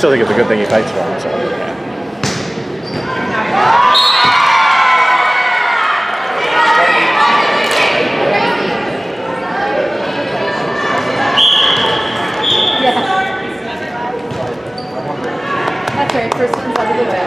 still think it's a good thing he fights for him. So. Yeah. That's right, first one's out of the way.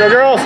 Go girls!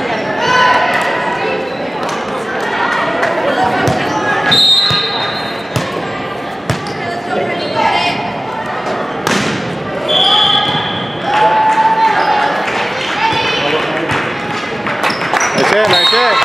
Nice hit, nice hit.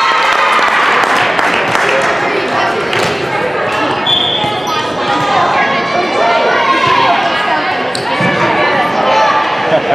I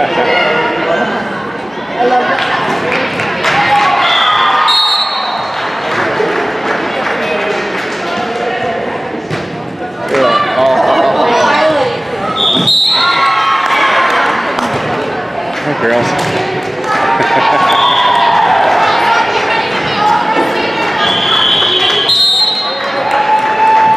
love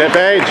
Nice hit, Paige.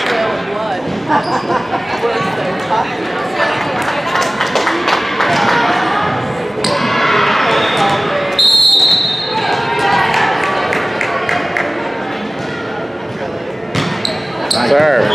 Serve.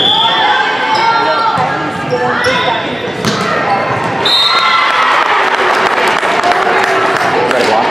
Is that a block?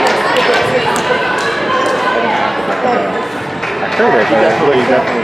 I heard it, but I feel like you definitely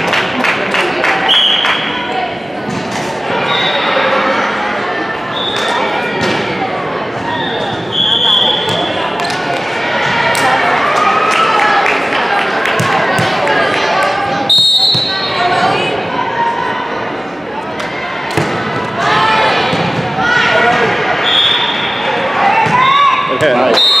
Nice.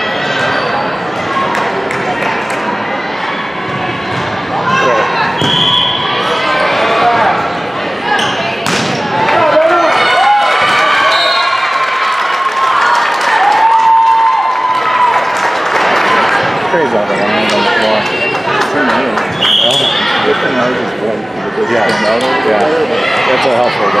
That's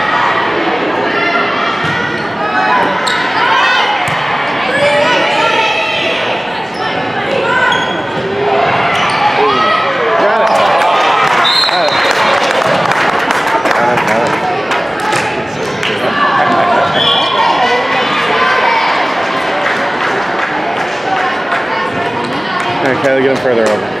Okay, get him further over.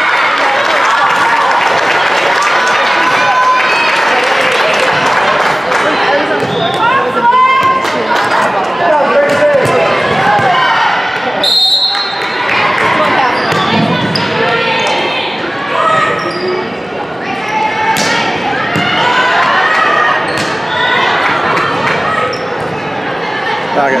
Target.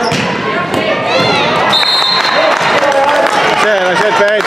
That's it, that's.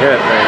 hit.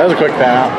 That was a quick fan out.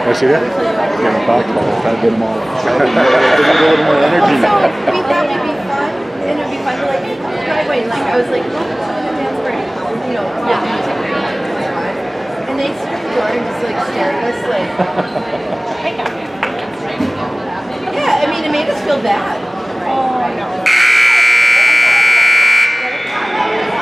Want to see that? Getting a basketball, trying to get them all. Trying to a little more energy. So we thought it'd be fun, and it'd be fun to like driveway. And like I was like, oh, some of the dance break, you know, yeah, music break. And they stood at the door and just like stared at us like, yeah. I mean, it made us feel bad. Oh no.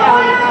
I um,